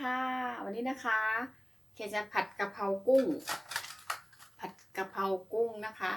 ค่ะ วันนี้นะคะ เคจะผัดกะเพรากุ้ง ผัดกะเพรากุ้งนะคะ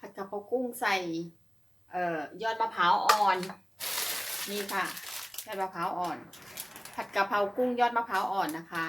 ผัดกะเพรากุ้งใส่เอ่อยอดมะพร้าวอ่อน นี่ค่ะยอดมะพร้าวอ่อน ผัดกะเพรากุ้งยอดมะพร้าวอ่อนนะคะ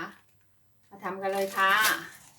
มาทำกันเลยค่ะ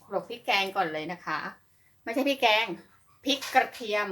โขลกพริกแกงก่อนเลยนะคะ ไม่ใช่พริกแกงพริกกระเทียม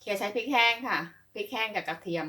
เคใช้พริกแห้งค่ะพริกแห้งกับกระเทียม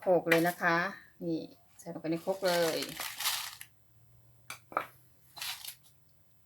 โขลกเลยนะคะ นี่ใส่ลงไปในครกเลย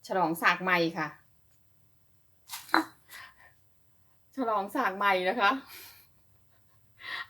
ฉลองสากใหม่ค่ะ ฉลองสากใหม่นะคะ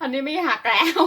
อันนี้ไม่หักแล้ว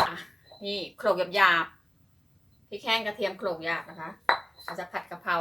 อะนี่โขลกหยาบๆพริกแห้งกระเทียมโขลกหยาบนะคะเราจะผัดกะเพรา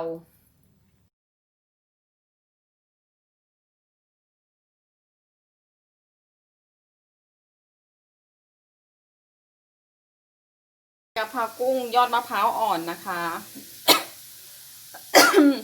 ะเพรากุ้งยอดมะพร้าวอ่อนนะคะ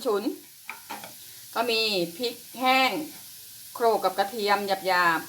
ฉุน ก็มีพริกแห้งโขลกกับกระเทียมหยาบ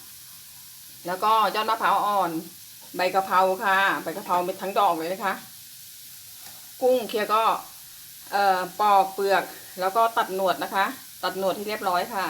ๆ แล้วก็ยอดมะพร้าวอ่อน ใบกะเพราค่ะ ใบกะเพราเป็นทั้งดอกเลยนะคะ กุ้งเคียก็เอ่อปอกเปลือกแล้วก็ตัดหนวดนะคะ ตัดหนวดที่เรียบร้อยค่ะ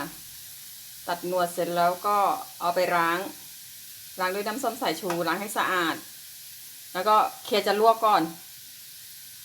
ตัดหนวดเสร็จแล้วก็เอาไปล้างล้างด้วยน้ำส้มสายชูล้างให้สะอาด แล้วก็เคจะลวกก่อน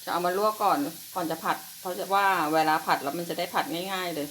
จะเอามาลวกก่อนก่อนจะผัด เพราะจะว่าเวลาผัดแล้วมันจะได้ผัดง่าย ๆ เลย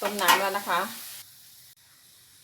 ต้มน้ำแล้วนะคะ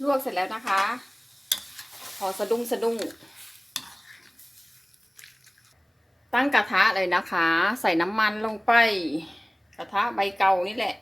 ลวกเสร็จแล้วนะคะ พอสะดุ้งสะดุ้ง ตั้งกระทะเลยนะคะ ใส่น้ำมันลงไป กระทะใบเก่านี่แหละ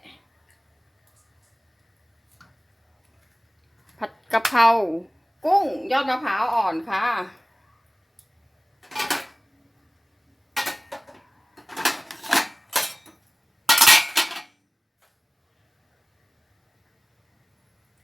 ผัดกะเพรา กุ้งยอดมะพร้าวอ่อนค่ะ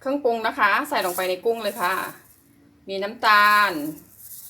เครื่องปรุงนะคะ ใส่ลงไปในกุ้งเลยค่ะ มีน้ำตาล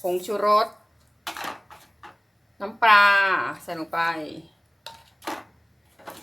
ผงชูรส น้ำปลา ใส่ลงไป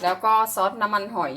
แล้วก็ซอสน้ำมันหอย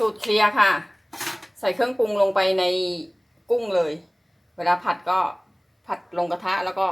สูตรเคลียร์ค่ะ ใส่เครื่องปรุงลงไปในกุ้งเลย เวลาผัดก็ผัดลงกระทะแล้วก็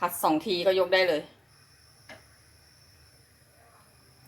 ผัดสองทีก็ยกได้เลย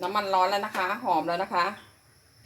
น้ำมันร้อนแล้วนะคะ หอมแล้วนะคะ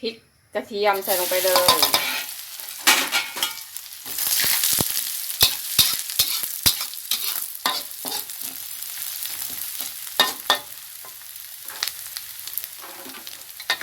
พริกกระเทียมใส่ลงไปเลย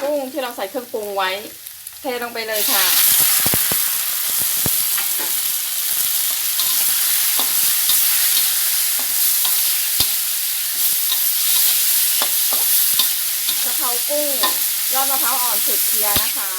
กุ้งที่เราใส่เครื่องปรุงไว้ ทลงไปเลยค่ะ กระเพรากุ้ง ยอดมะพร้าวอ่อนสุดเคียนะคะ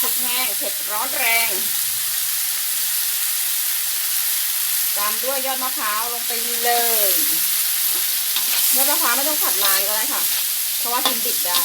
พริกแห้งเผ็ดร้อนแรง ตามด้วยยอดมะพร้าวลงไปเลย ยอดมะพร้าวไม่ต้องผัดนานก็ได้ค่ะ เพราะว่ากินดิบได้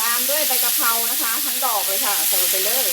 ตามด้วยใบกะเพรานะคะ ทั้งดอกเลยค่ะใส่ลงไปเลย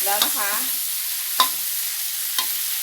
จแล้วนะคะ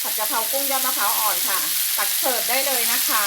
ผัดกะเพรากุ้งยอดมะพร้าวอ่อนค่ะ ตักเสิร์ฟได้เลยนะคะ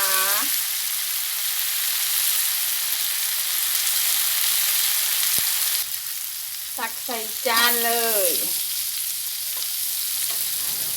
ตักใส่จานเลย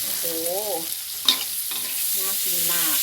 โอ้โห น่ากินมาก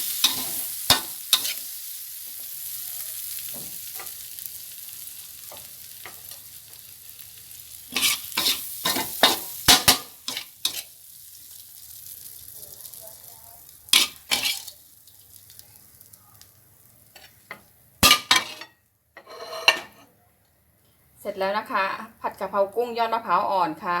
สร็จแล้วนะคะ ผัดกะเพรากุ้งยอดมะพร้าวอ่อนค่ะ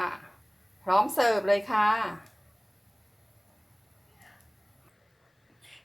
พร้อมเสิร์ฟเลยค่ะ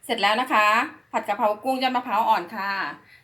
เสร็จแล้วนะคะ ผัดกะเพรากุ้งยอดมะพร้าวอ่อนค่ะ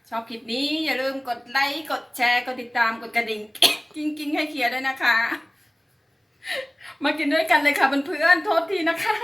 ชอบคลิปนี้อย่าลืมกดไลค์กดแชร์กดติดตามกดกระดิ่งกิ้งๆให้เคลียร์ด้วยนะคะ มากินด้วยกันเลยค่ะเพื่อนๆโทษทีนะคะ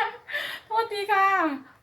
โทษทีค่ะ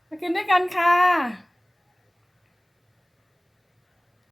มากินด้วยกันค่ะ